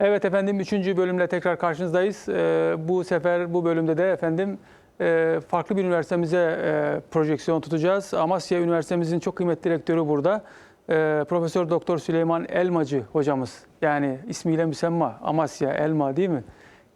Evet efendim 3. bölümle tekrar karşınızdayız. Ee, bu sefer bu bölümde de efendim e, farklı bir üniversitemize e, projeksiyon tutacağız. Amasya Üniversitemizin çok kıymetli direktörü burada. Ee, Profesör Doktor Süleyman Elmacı hocamız. Yani ismiyle müsemma Amasya Elma değil mi?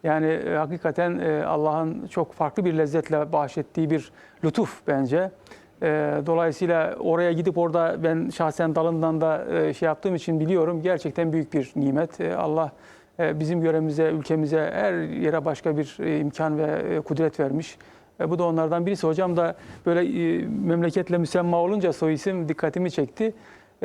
Yani e, hakikaten e, Allah'ın çok farklı bir lezzetle bahşettiği bir lütuf bence. E, dolayısıyla oraya gidip orada ben şahsen dalından da e, şey yaptığım için biliyorum. Gerçekten büyük bir nimet. E, Allah e, bizim görevimize, ülkemize, her yere başka bir e, imkan ve e, kudret vermiş. E, bu da onlardan birisi. Hocam da böyle e, memleketle müsemma olunca soy isim dikkatimi çekti.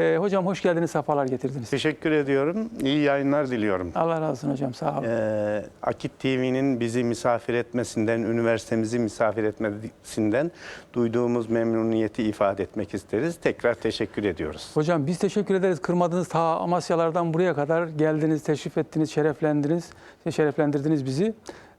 E, hocam hoş geldiniz, sefalar getirdiniz. Teşekkür ediyorum. İyi yayınlar diliyorum. Allah razı olsun hocam, sağ olun. Ee, Akit TV'nin bizi misafir etmesinden, üniversitemizi misafir etmesinden duyduğumuz memnuniyeti ifade etmek isteriz. Tekrar teşekkür ediyoruz. Hocam biz teşekkür ederiz. Kırmadınız ta Amasyalardan buraya kadar geldiniz, teşrif ettiniz, şereflendiniz, şereflendirdiniz bizi.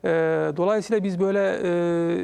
Ee, dolayısıyla biz böyle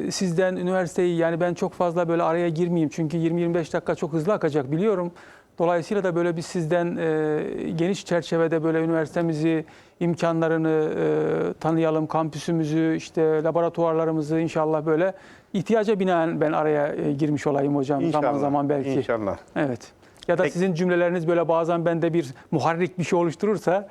e, sizden üniversiteyi yani ben çok fazla böyle araya girmeyeyim çünkü 20-25 dakika çok hızlı akacak biliyorum. Dolayısıyla da böyle biz sizden e, geniş çerçevede böyle üniversitemizi, imkanlarını e, tanıyalım, kampüsümüzü, işte laboratuvarlarımızı inşallah böyle ihtiyaca binaen ben araya e, girmiş olayım hocam zaman zaman belki. İnşallah. Evet. Ya da Peki. sizin cümleleriniz böyle bazen bende bir muharrik bir şey oluşturursa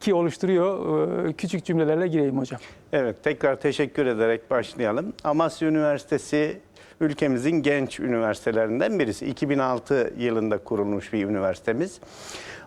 ki oluşturuyor e, küçük cümlelerle gireyim hocam. Evet, tekrar teşekkür ederek başlayalım. Amasya Üniversitesi ülkemizin genç üniversitelerinden birisi. 2006 yılında kurulmuş bir üniversitemiz.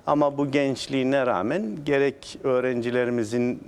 Ama bu gençliğine rağmen gerek öğrencilerimizin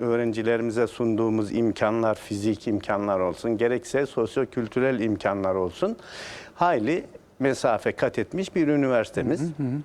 öğrencilerimize sunduğumuz imkanlar, fizik imkanlar olsun, gerekse sosyo-kültürel imkanlar olsun, hayli mesafe kat etmiş bir üniversitemiz.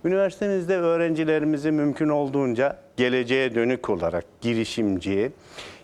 Üniversitemizde öğrencilerimizi mümkün olduğunca geleceğe dönük olarak girişimci,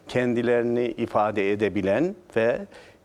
kendilerini ifade edebilen ve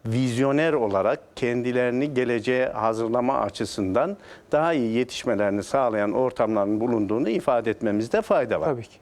vizyoner olarak kendilerini geleceğe hazırlama açısından daha iyi yetişmelerini sağlayan ortamların bulunduğunu ifade etmemizde fayda var. Tabii ki.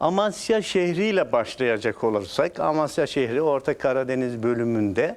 Amasya şehriyle başlayacak olursak, Amasya şehri Orta Karadeniz bölümünde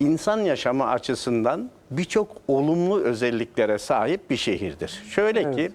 insan yaşamı açısından birçok olumlu özelliklere sahip bir şehirdir. Şöyle Evet. ki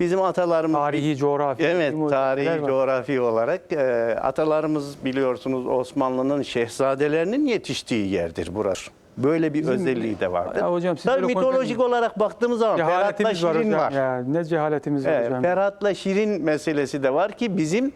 bizim atalarımız Tarihi, coğrafi. Evet, tarihi, coğrafi olarak e, atalarımız biliyorsunuz Osmanlı'nın şehzadelerinin yetiştiği yerdir burası. Böyle bir özelliği de vardır. Ya hocam siz Tabii mitolojik olarak baktığımız zaman Ferhat'la var Şirin var. Ya, ne cehaletimiz var Evet, hocam. Ferhat'la Şirin meselesi de var ki bizim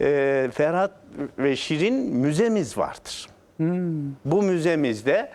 e, Ferhat ve Şirin müzemiz vardır. Hmm. Bu müzemizde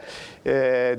e,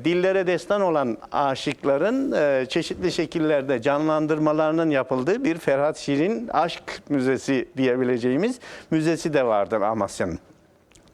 dillere destan olan aşıkların e, çeşitli şekillerde canlandırmalarının yapıldığı bir Ferhat Şirin Aşk Müzesi diyebileceğimiz müzesi de vardır Amasya'nın.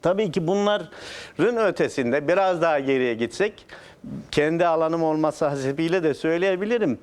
Tabii ki bunların ötesinde biraz daha geriye gitsek kendi alanım olması hasebiyle de söyleyebilirim.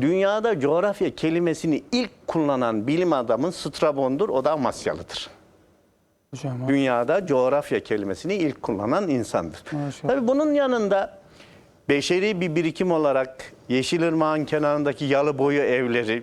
Dünyada coğrafya kelimesini ilk kullanan bilim adamı Strabon'dur. O da Amasyalıdır. Hocam, Dünyada coğrafya kelimesini ilk kullanan insandır. Maşallah. Tabii bunun yanında beşeri bir birikim olarak Yeşilırmağın kenarındaki yalı boyu evleri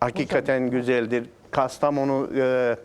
hakikaten güzeldir. Kastamonu e,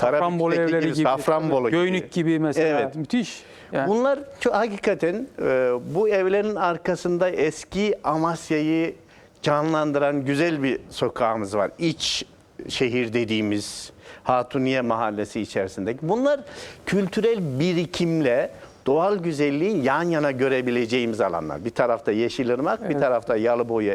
Safranbolu Karabük'teki evleri gibi, Safranbolu Göynük gibi mesela. Evet. Müthiş. Yani, Bunlar çok, hakikaten e, bu evlerin arkasında eski Amasya'yı canlandıran güzel bir sokağımız var. İç şehir dediğimiz Hatuniye Mahallesi içerisindeki. Bunlar kültürel birikimle doğal güzelliği yan yana görebileceğimiz alanlar. Bir tarafta Yeşilırmak, bir tarafta Yalıboya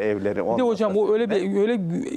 evleri. bir de hocam o öyle bir öyle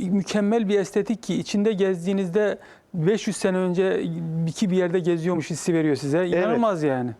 mükemmel bir estetik ki içinde gezdiğinizde 500 sene önce iki bir yerde geziyormuş hissi veriyor size. İnanılmaz yani.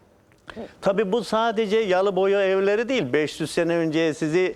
Tabii bu sadece yalı boya evleri değil. 500 sene önce sizi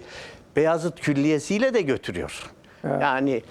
Beyazıt Külliyesi'yle de götürüyor. Yani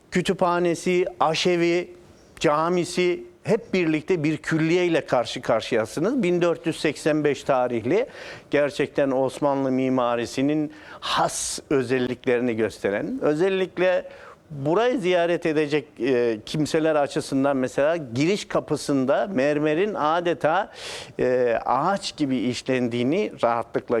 kütüphanesi, aşevi, camisi hep birlikte bir külliye ile karşı karşıyasınız. 1485 tarihli gerçekten Osmanlı mimarisinin has özelliklerini gösteren, özellikle burayı ziyaret edecek e, kimseler açısından mesela giriş kapısında mermerin adeta e, ağaç gibi işlendiğini rahatlıkla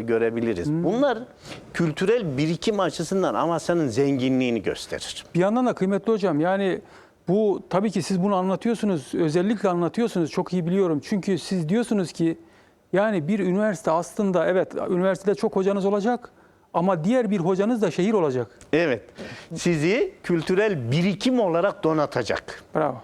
görebiliriz. Bunlar kültürel birikim açısından Amasya'nın zenginliğini gösterir. Bir yandan da kıymetli hocam yani bu tabii ki siz bunu anlatıyorsunuz. Özellikle anlatıyorsunuz. Çok iyi biliyorum. Çünkü siz diyorsunuz ki yani bir üniversite aslında evet üniversitede çok hocanız olacak ama diğer bir hocanız da şehir olacak. Evet. Sizi kültürel birikim olarak donatacak. Bravo.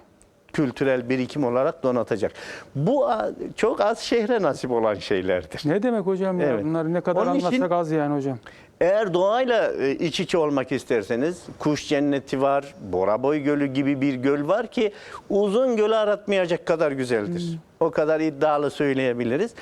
Kültürel birikim olarak donatacak. Bu çok az şehre nasip olan şeylerdir. Ne demek hocam ya? Evet. Bunları ne kadar Onun için- anlatsak az yani hocam. Eğer doğayla e, iç içe olmak isterseniz kuş cenneti var, Boraboy Gölü gibi bir göl var ki uzun gölü aratmayacak kadar güzeldir. O kadar iddialı söyleyebiliriz.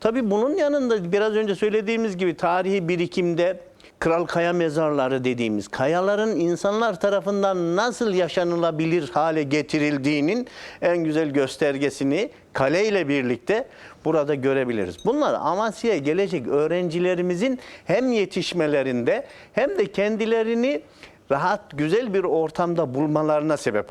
Tabii bunun yanında biraz önce söylediğimiz gibi tarihi birikimde Kral Kaya mezarları dediğimiz kayaların insanlar tarafından nasıl yaşanılabilir hale getirildiğinin en güzel göstergesini kale ile birlikte burada görebiliriz. Bunlar Amasya'ya gelecek öğrencilerimizin hem yetişmelerinde hem de kendilerini rahat, güzel bir ortamda bulmalarına sebep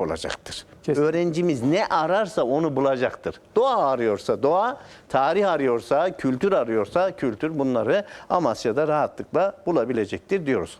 olacaktır. Kesin. Öğrencimiz ne ararsa onu bulacaktır. Doğa arıyorsa doğa, tarih arıyorsa, kültür arıyorsa kültür bunları Amasya'da rahatlıkla bulabilecektir diyoruz.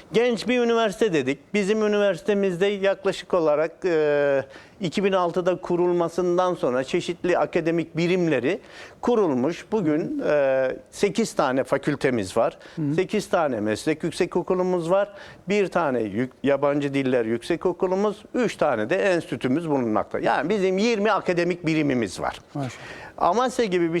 Genç bir üniversite dedik. Bizim üniversitemizde yaklaşık olarak e, 2006'da kurulmasından sonra çeşitli akademik birimleri kurulmuş. Bugün e, 8 tane fakültemiz var. 8 tane meslek yüksekokulumuz var. Bir tane yük- yabancı diller yüksekokulumuz, 3 tane de enstitümüz bulunmakta. Yani bizim 20 akademik birimimiz var. Maşallah. Amasya gibi bir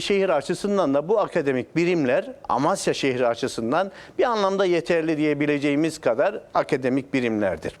şehir açısından da bu akademik birimler Amasya şehri açısından bir anlamda yeterli diyebileceğimiz kadar akademik birimlerdir.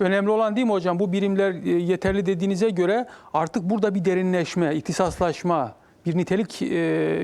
Önemli olan değil mi hocam? Bu birimler e, yeterli dediğinize göre artık burada bir derinleşme, ihtisaslaşma, bir nitelik e,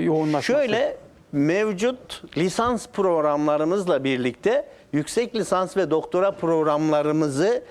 yoğunlaşması. Şöyle mevcut lisans programlarımızla birlikte yüksek lisans ve doktora programlarımızı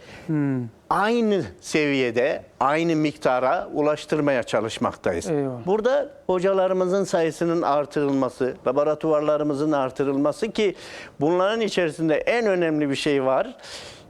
aynı seviyede, aynı miktara ulaştırmaya çalışmaktayız. Eyvallah. Burada hocalarımızın sayısının artırılması, laboratuvarlarımızın artırılması ki bunların içerisinde en önemli bir şey var.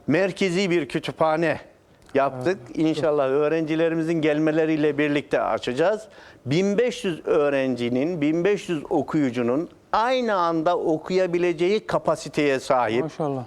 Merkezi bir kütüphane yaptık. İnşallah öğrencilerimizin gelmeleriyle birlikte açacağız. 1500 öğrencinin, 1500 okuyucunun aynı anda okuyabileceği kapasiteye sahip Maşallah.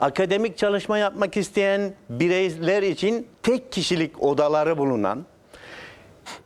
akademik çalışma yapmak isteyen bireyler için tek kişilik odaları bulunan,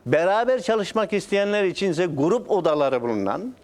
beraber çalışmak isteyenler içinse grup odaları bulunan,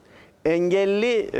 engelli e,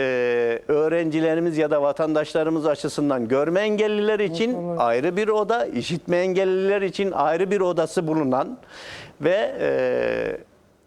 öğrencilerimiz ya da vatandaşlarımız açısından görme engelliler için Maşallah. ayrı bir oda, işitme engelliler için ayrı bir odası bulunan ve e,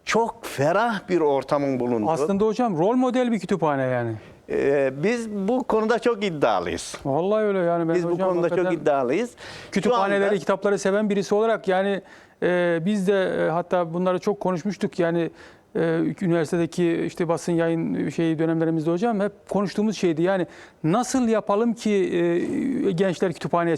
çok ferah bir ortamın bulunduğu. Aslında hocam rol model bir kütüphane yani. E, biz bu konuda çok iddialıyız. Vallahi öyle yani. Ben Biz bu hocam konuda çok iddialıyız. Kütüphaneleri, anda- kitapları seven birisi olarak yani e, biz de e, hatta bunları çok konuşmuştuk yani üniversitedeki işte basın yayın şey dönemlerimizde hocam hep konuştuğumuz şeydi. Yani nasıl yapalım ki e, gençler kütüphaneye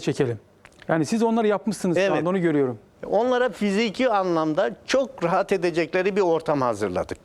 çekelim? Yani siz onları yapmışsınız şu Evet. anda onu görüyorum. Onlara fiziki anlamda çok rahat edecekleri bir ortam hazırladık.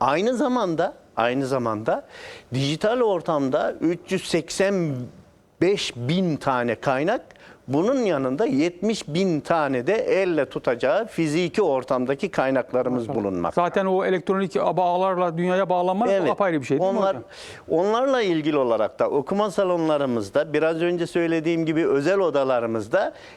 Aynı zamanda aynı zamanda dijital ortamda 385 bin tane kaynak bunun yanında 70 bin tane de elle tutacağı fiziki ortamdaki kaynaklarımız bulunmakta. Zaten o elektronik bağlarla dünyaya bağlanmak Evet. apayrı bir şey değil mi Onlar, hocam? Onlarla ilgili olarak da okuma salonlarımızda biraz önce söylediğim gibi özel odalarımızda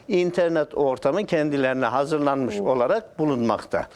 internet ortamı kendilerine hazırlanmış olarak bulunmakta.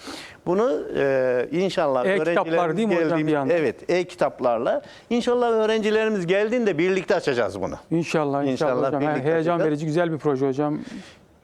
Bunu e, inşallah E-kitaplar öğrencilerimiz değil mi geldiğinde-? Evet, e-kitaplarla. İnşallah öğrencilerimiz geldiğinde birlikte açacağız bunu. İnşallah inşallah, İnşallah hocam. Birlikte heyecan yapacağız. verici güzel bir proje hocam.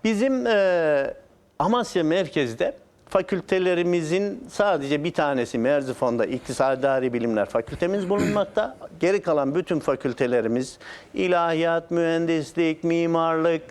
Bizim e, Amasya merkezde fakültelerimizin sadece bir tanesi Merzifon'da İktisadi Bilimler Fakültemiz bulunmakta. Geri kalan bütün fakültelerimiz ilahiyat, mühendislik, mimarlık,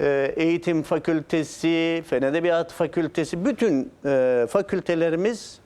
e, eğitim fakültesi, fen edebiyat fakültesi bütün e, fakültelerimiz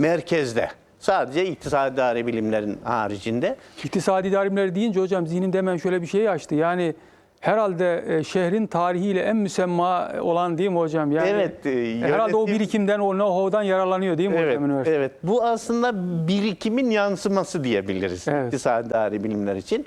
merkezde. Sadece iktisadi bilimlerin haricinde. İktisadi idari deyince hocam zihnimde hemen şöyle bir şey açtı. Yani herhalde e, şehrin tarihiyle en müsemma olan değil mi hocam? Yani Evet, e, herhalde o yönetim- birikimden, o know-how'dan yararlanıyor değil mi Evet, hocam üniversite? evet. Bu aslında birikimin yansıması diyebiliriz Evet. iktisadi bilimler için.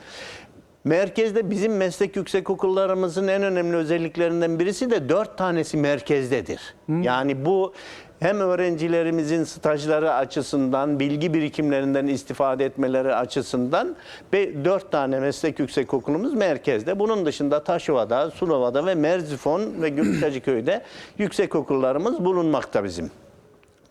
Merkezde bizim meslek yüksekokullarımızın en önemli özelliklerinden birisi de dört tanesi merkezdedir. Yani bu hem öğrencilerimizin stajları açısından, bilgi birikimlerinden istifade etmeleri açısından ve dört tane meslek yüksekokulumuz merkezde. Bunun dışında Taşova'da, Sulova'da ve Merzifon ve Gümüşhacıköy'de yüksekokullarımız bulunmakta bizim.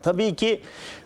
Tabii ki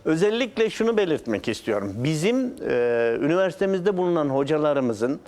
özellikle şunu belirtmek istiyorum. Bizim e, üniversitemizde bulunan hocalarımızın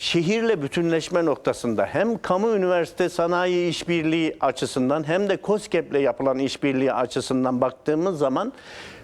şehirle bütünleşme noktasında hem kamu üniversite sanayi işbirliği açısından hem de COSGAP'le yapılan işbirliği açısından baktığımız zaman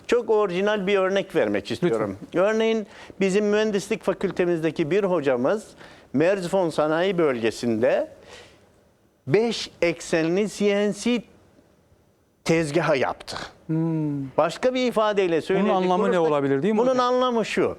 çok orijinal bir örnek vermek istiyorum. Örneğin bizim mühendislik fakültemizdeki bir hocamız Merzifon Sanayi Bölgesi'nde 5 eksenli CNC tezgahı yaptı. Başka bir ifadeyle söyleyecek anlamı ne olabilir değil mi Bunun hocam? anlamı şu.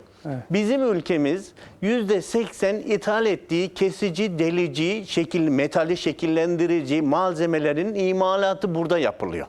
Bizim ülkemiz %80 ithal ettiği kesici, delici, şekil, metali şekillendirici malzemelerin imalatı burada yapılıyor.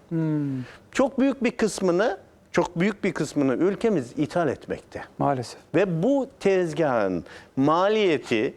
Çok büyük bir kısmını, çok büyük bir kısmını ülkemiz ithal etmekte. Maalesef. Ve bu tezgahın maliyeti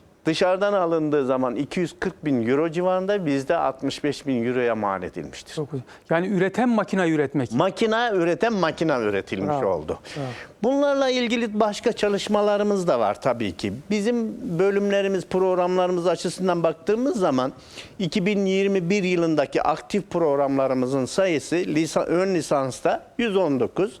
dışarıdan alındığı zaman 240 bin euro civarında bizde 65 bin euroya mal edilmiştir. Çok güzel. Yani üreten makine üretmek. Makina üreten makina üretilmiş Bravo, oldu. bravo. Bunlarla ilgili başka çalışmalarımız da var tabii ki. Bizim bölümlerimiz, programlarımız açısından baktığımız zaman 2021 yılındaki aktif programlarımızın sayısı lisa- ön lisansta 119,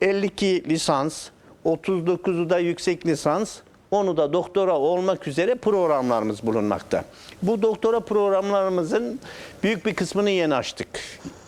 52 lisans, 39'u da yüksek lisans, onu da doktora olmak üzere programlarımız bulunmakta. Bu doktora programlarımızın büyük bir kısmını yeni açtık.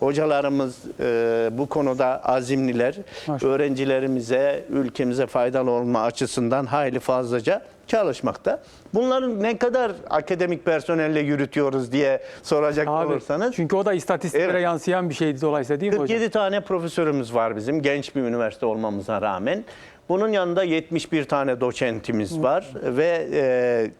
Hocalarımız e, bu konuda azimliler. Maşallah. Öğrencilerimize, ülkemize faydalı olma açısından hayli fazlaca çalışmakta. Bunları ne kadar akademik personelle yürütüyoruz diye soracak Abi, olursanız. çünkü o da istatistiklere Evet. yansıyan bir şeydi dolayısıyla değil mi hocam? 47 tane profesörümüz var bizim genç bir üniversite olmamıza rağmen. Bunun yanında 71 tane doçentimiz var ve e,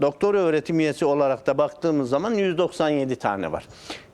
doktora öğretim üyesi olarak da baktığımız zaman 197 tane var.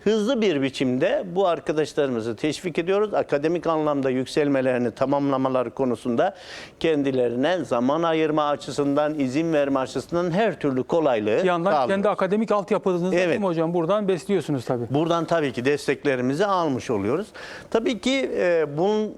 Hızlı bir biçimde bu arkadaşlarımızı teşvik ediyoruz. Akademik anlamda yükselmelerini tamamlamaları konusunda kendilerine zaman ayırma açısından, izin verme açısından her türlü kolaylığı Bir yandan sağlıyoruz. kendi akademik altyapınızı Evet. değil mi hocam? Buradan besliyorsunuz tabii. Buradan tabii ki desteklerimizi almış oluyoruz. Tabii ki e, bunun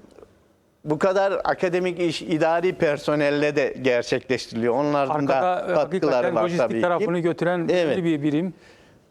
bu kadar akademik iş idari personelle de gerçekleştiriliyor. Onların da Arkada e, katkıları var lojistik tabii ki. tarafını götüren Evet. bir birim.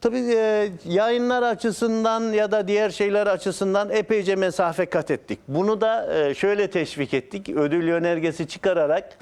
Tabii e, yayınlar açısından ya da diğer şeyler açısından epeyce mesafe kat ettik. Bunu da e, şöyle teşvik ettik. Ödül yönergesi çıkararak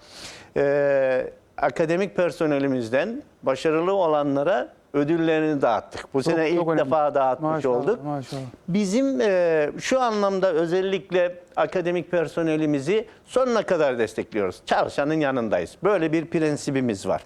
e, akademik personelimizden başarılı olanlara ödüllerini dağıttık. Bu Çok- sene çok ilk önemli. defa dağıtmış Maşallah, olduk. Maşallah. Bizim e, şu anlamda özellikle akademik personelimizi sonuna kadar destekliyoruz. Çalışanın yanındayız. Böyle bir prensibimiz var.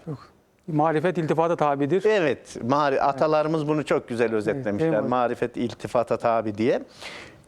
Marifet iltifata tabidir. Evet, mari, atalarımız bunu çok güzel özetlemişler. Evet? Marifet iltifata tabi diye.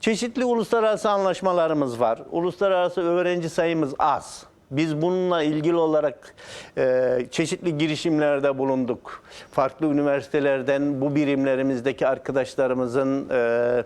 Çeşitli uluslararası anlaşmalarımız var. Uluslararası öğrenci sayımız az. Biz bununla ilgili olarak e, çeşitli girişimlerde bulunduk. Farklı üniversitelerden bu birimlerimizdeki arkadaşlarımızın e,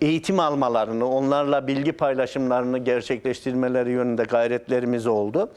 eğitim almalarını, onlarla bilgi paylaşımlarını gerçekleştirmeleri yönünde gayretlerimiz oldu.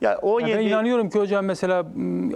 Ya Ya 17 ben inanıyorum ki hocam mesela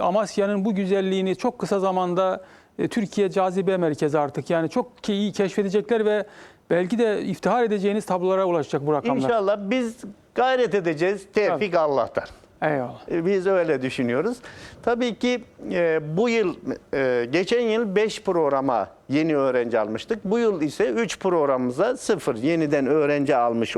Amasya'nın bu güzelliğini çok kısa zamanda e, Türkiye cazibe merkezi artık. Yani çok iyi keşfedecekler ve belki de iftihar edeceğiniz tablolara ulaşacak bu rakamlar. İnşallah biz gayret edeceğiz. Tevfik Allah'tan. Eyvallah. E, Biz öyle düşünüyoruz. Tabii ki e, bu yıl, e, geçen yıl 5 programa yeni öğrenci almıştık. Bu yıl ise 3 programımıza 0 yeniden öğrenci almış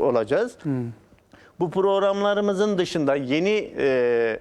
olacağız. Bu programlarımızın dışında yeni e,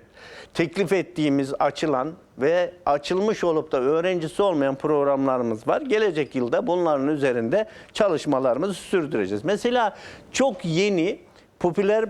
teklif ettiğimiz açılan ve açılmış olup da öğrencisi olmayan programlarımız var. Gelecek yılda bunların üzerinde çalışmalarımızı sürdüreceğiz. Mesela çok yeni, popüler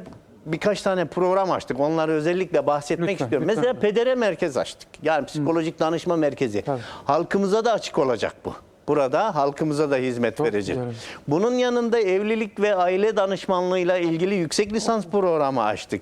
birkaç tane program açtık. Onları özellikle bahsetmek Lütfen, istiyorum. lütfen. Mesela pedere merkez açtık. Yani psikolojik danışma merkezi. Tabii. Halkımıza da açık olacak bu. Burada halkımıza da hizmet Çok verecek. güzel. Bunun yanında evlilik ve aile danışmanlığıyla ilgili yüksek lisans programı açtık.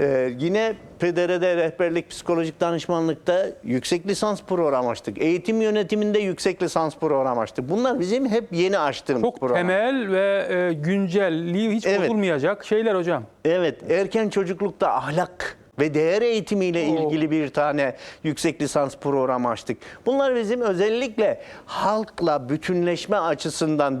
Ee, yine PDR'de rehberlik psikolojik danışmanlıkta yüksek lisans programı açtık. Eğitim yönetiminde yüksek lisans programı açtık. Bunlar bizim hep yeni açtığımız Çok program. temel ve e, güncelliği hiç Evet. bozulmayacak şeyler hocam. Evet, erken çocuklukta ahlak ve değer eğitimiyle Oo. ilgili bir tane yüksek lisans programı açtık. Bunlar bizim özellikle halkla bütünleşme açısından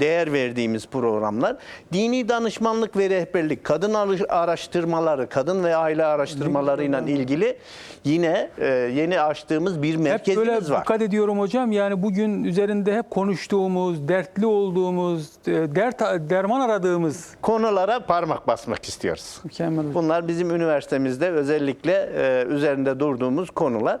değer verdiğimiz programlar. Dini danışmanlık ve rehberlik, kadın arı- araştırmaları, kadın ve aile araştırmalarıyla ilgili yine e, yeni açtığımız bir Hep böyle merkezimiz var. dikkat ediyorum hocam. Yani bugün üzerinde hep konuştuğumuz, dertli olduğumuz, e, dert derman aradığımız Konulara parmak basmak istiyoruz. mükemmel. Bunlar bizim üniversitemizde özellikle e, üzerinde durduğumuz konular.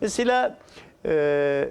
Mesela e,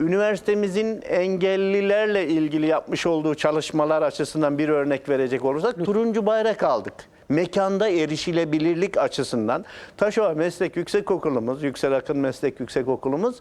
üniversitemizin engellilerle ilgili yapmış olduğu çalışmalar açısından bir örnek verecek olursak turuncu bayrak aldık. Mekanda erişilebilirlik açısından Taşova Meslek Yüksekokulumuz, Yüksel Akın Meslek Yüksekokulumuz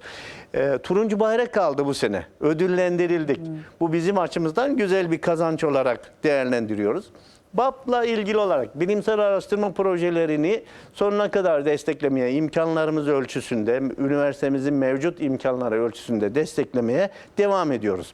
e, turuncu bayrak aldı bu sene. Ödüllendirildik. Bu bizim açımızdan güzel bir kazanç olarak değerlendiriyoruz. BAP'la ilgili olarak bilimsel araştırma projelerini sonuna kadar desteklemeye, imkanlarımız ölçüsünde, üniversitemizin mevcut imkanları ölçüsünde desteklemeye devam ediyoruz.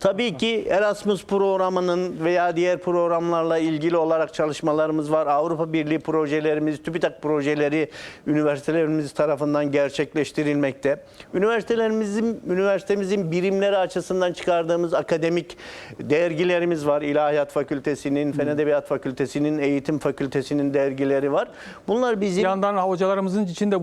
Tabii ki Erasmus programının veya diğer programlarla ilgili olarak çalışmalarımız var. Avrupa Birliği projelerimiz, TÜBİTAK projeleri üniversitelerimiz tarafından gerçekleştirilmekte. Üniversitelerimizin, üniversitemizin birimleri açısından çıkardığımız akademik dergilerimiz var. İlahiyat Fakültesi'nin, Fen Edebiyat Fakültesi'nin, Eğitim Fakültesi'nin dergileri var. Bunlar bizim Bir yandan hocalarımızın için de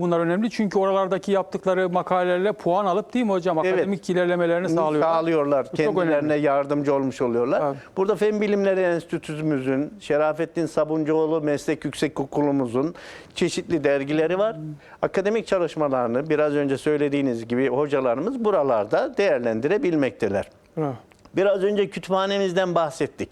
bunlar önemli. Çünkü oralardaki yaptıkları makalelerle puan alıp değil mi hocam? Evet. Akademik ilerlemelerini sağlıyorlar. sağlıyorlar. Kendilerine yardımcı olmuş oluyorlar. Tabii. Burada Fen Bilimleri Enstitümüzün, Şerafettin Sabuncuoğlu Meslek Yüksekokulumuzun çeşitli dergileri var. Akademik çalışmalarını biraz önce söylediğiniz gibi hocalarımız buralarda değerlendirebilmekteler. Bravo. Biraz önce kütüphanemizden bahsettik.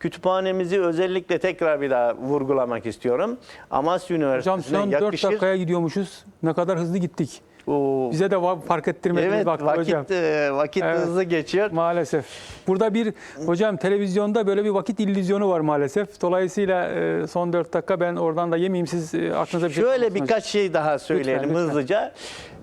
Kütüphanemizi özellikle tekrar bir daha vurgulamak istiyorum. Amasya Hocam Üniversitesi'ne son 4 yakışır. dakikaya gidiyormuşuz. Ne kadar hızlı gittik. Oo, Bize de fark ettirmediniz evet vakti vakit hocam. e, vakit Evet. hızlı geçiyor. Maalesef. Burada bir hocam televizyonda böyle bir vakit illüzyonu var maalesef. Dolayısıyla e, son 4 dakika ben oradan da yemeyeyim siz e, aklınıza bir şey Şöyle birkaç şey daha söyleyelim lütfen. hızlıca.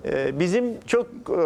Ee, bizim çok e,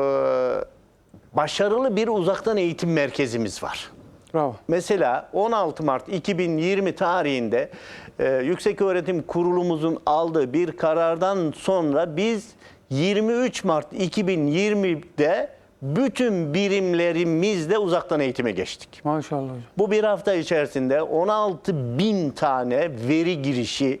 başarılı bir uzaktan eğitim merkezimiz var. Bravo. Mesela 16 Mart 2020 tarihinde e, Yükseköğretim Kurulumuzun aldığı bir karardan sonra biz 23 Mart 2020'de bütün birimlerimizle uzaktan eğitime geçtik. Maşallah hocam. Bu bir hafta içerisinde 16 bin tane veri girişi,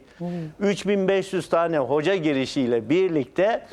3500 tane hoca girişiyle birlikte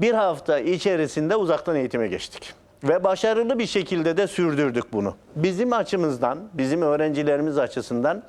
bir hafta içerisinde uzaktan eğitime geçtik. Ve başarılı bir şekilde de sürdürdük bunu. Bizim açımızdan, bizim öğrencilerimiz açısından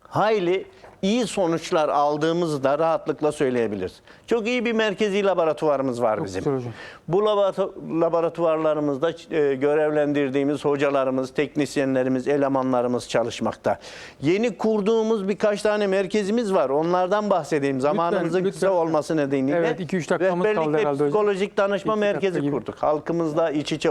hayli iyi sonuçlar aldığımızı da rahatlıkla söyleyebiliriz. Çok iyi bir merkezi laboratuvarımız var bizim. hocam. Bu laboratu- laboratuvarlarımızda e, görevlendirdiğimiz hocalarımız, teknisyenlerimiz, elemanlarımız çalışmakta. Yeni kurduğumuz birkaç tane merkezimiz var. Onlardan bahsedeyim. Zamanımızın lütfen. kısa olması nedeniyle. Evet, iki, üç dakikamız Rehberlik kaldı herhalde psikolojik danışma İki merkezi gibi. kurduk. Halkımızla iç içe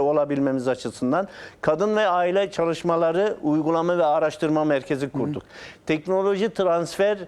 olabilmemiz açısından kadın ve aile çalışmaları uygulama ve araştırma merkezi kurduk. Teknoloji transfer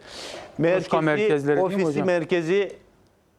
merkezi, ofisi merkezi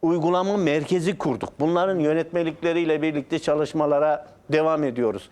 uygulama merkezi kurduk. Bunların yönetmelikleriyle birlikte çalışmalara devam ediyoruz.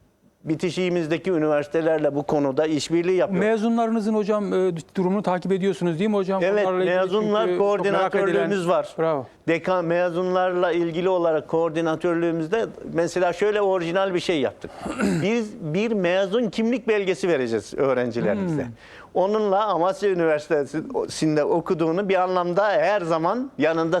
Bitişiğimizdeki üniversitelerle bu konuda işbirliği yapıyoruz. Mezunlarınızın hocam e, durumunu takip ediyorsunuz değil mi hocam? Evet, Onlarla mezunlar koordinatörlüğümüz edilen- var. Bravo. Dekan mezunlarla ilgili olarak koordinatörlüğümüzde mesela şöyle orijinal bir şey yaptık. Biz bir mezun kimlik belgesi vereceğiz öğrencilerimize. Hmm. Onunla Amasya Üniversitesi'nde okuduğunu bir anlamda her zaman yanında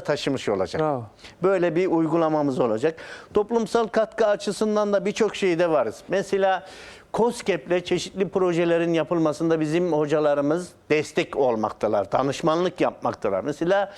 taşımış olacak. Bravo. Böyle bir uygulamamız olacak. Toplumsal katkı açısından da birçok şeyde varız. Mesela COSGAP'le çeşitli projelerin yapılmasında bizim hocalarımız destek olmaktalar, danışmanlık yapmaktalar. Mesela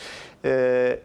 e,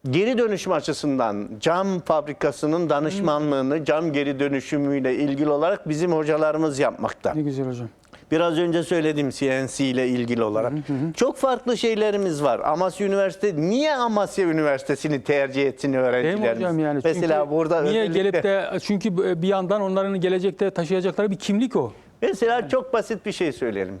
geri dönüşüm açısından cam fabrikasının danışmanlığını cam geri dönüşümüyle ilgili olarak bizim hocalarımız yapmakta. Ne güzel hocam. Biraz önce söyledim CNC ile ilgili olarak. Çok farklı şeylerimiz var. Amasya Üniversite niye Amasya Üniversitesi'ni tercih etsin Değil mi öğrencilerimiz? hocam yani? Mesela Çünkü burada niye özellikle- gelip de çünkü bir yandan onların gelecekte taşıyacakları bir kimlik o. Mesela çok basit bir şey söyleyelim.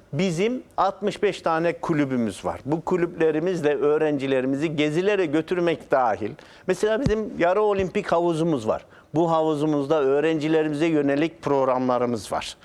Bizim 65 tane kulübümüz var. Bu kulüplerimizle öğrencilerimizi gezilere götürmek dahil. Mesela bizim yarı olimpik havuzumuz var. Bu havuzumuzda öğrencilerimize yönelik programlarımız var.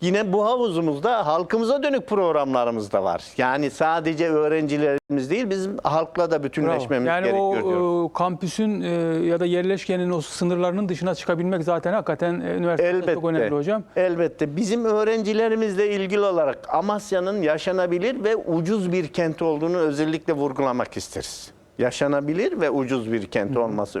Yine bu havuzumuzda halkımıza dönük programlarımız da var. Yani sadece öğrencilerimiz değil, bizim halkla da Bravo. bütünleşmemiz Yani gerekiyor. diyorum. o e, kampüsün e, ya da yerleşkenin o sınırlarının dışına çıkabilmek zaten hakikaten e, üniversitede çok önemli hocam. Elbette. Bizim öğrencilerimizle ilgili olarak Amasya'nın yaşanabilir ve ucuz bir kent olduğunu özellikle vurgulamak isteriz. Yaşanabilir ve ucuz bir kent olması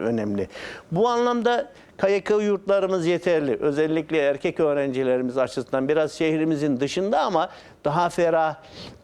önemli. Bu anlamda KYK yurtlarımız yeterli. Özellikle erkek öğrencilerimiz açısından biraz şehrimizin dışında ama daha ferah,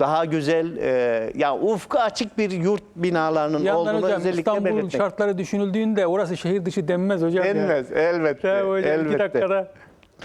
daha güzel, e, ya ufku açık bir yurt binalarının Bir yandan olduğunu hocam özellikle İstanbul belirtmek. şartları düşünüldüğünde orası şehir dışı denmez hocam. ya. Denmez, elbette. Ya hocam iki elbette. dakikada.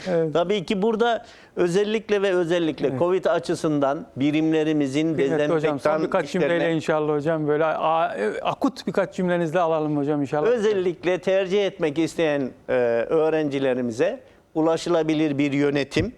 Evet. Tabii ki burada özellikle ve özellikle Covid açısından birimlerimizin Kıymetli hocam dezenfektan birkaç cümleyle inşallah hocam böyle e, akut birkaç cümlenizle alalım hocam inşallah. özellikle tercih etmek isteyen e, öğrencilerimize ulaşılabilir bir yönetim,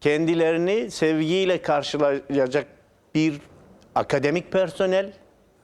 kendilerini sevgiyle karşılayacak bir akademik personel,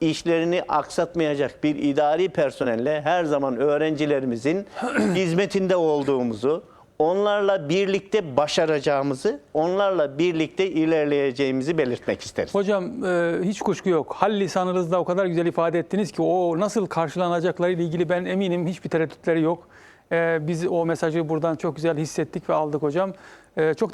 işlerini aksatmayacak bir idari personelle her zaman öğrencilerimizin hizmetinde olduğumuzu, onlarla birlikte başaracağımızı, onlarla birlikte ilerleyeceğimizi belirtmek isteriz. Hocam e, hiç kuşku yok. Hal lisanınızda o kadar güzel ifade ettiniz ki o nasıl karşılanacakları ile ilgili ben eminim hiçbir tereddütleri yok. E, biz o mesajı buradan çok güzel hissettik ve aldık hocam. E, çok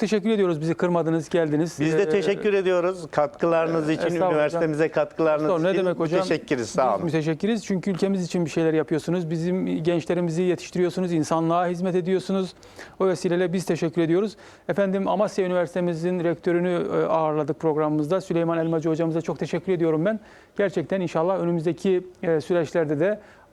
teşekkür ediyoruz bizi kırmadınız, geldiniz. Biz de E, teşekkür ediyoruz katkılarınız için, estağfurullah üniversitemize katkılarınız Sonra ne için demek hocam? müteşekkiriz. Sağ olun. Müteşekkiriz çünkü ülkemiz için bir şeyler yapıyorsunuz. Bizim gençlerimizi yetiştiriyorsunuz, insanlığa hizmet ediyorsunuz. O vesileyle biz teşekkür ediyoruz. Efendim Amasya Üniversitemizin rektörünü e, ağırladık programımızda. Süleyman Elmacı hocamıza çok teşekkür ediyorum ben. Gerçekten inşallah önümüzdeki e, süreçlerde de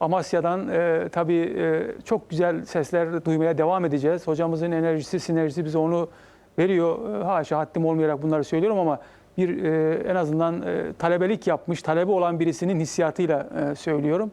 Amasya'dan e, tabii e, çok güzel sesler duymaya devam edeceğiz. Hocamızın enerjisi, sinerjisi bize onu veriyor. E, Haşa haddim olmayarak bunları söylüyorum ama bir e, en azından e, talebelik yapmış, talebe olan birisinin hissiyatıyla e, söylüyorum.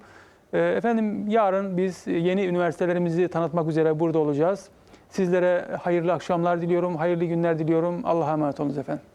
E, efendim yarın biz yeni üniversitelerimizi tanıtmak üzere burada olacağız. Sizlere hayırlı akşamlar diliyorum, hayırlı günler diliyorum. Allah'a emanet olunuz efendim.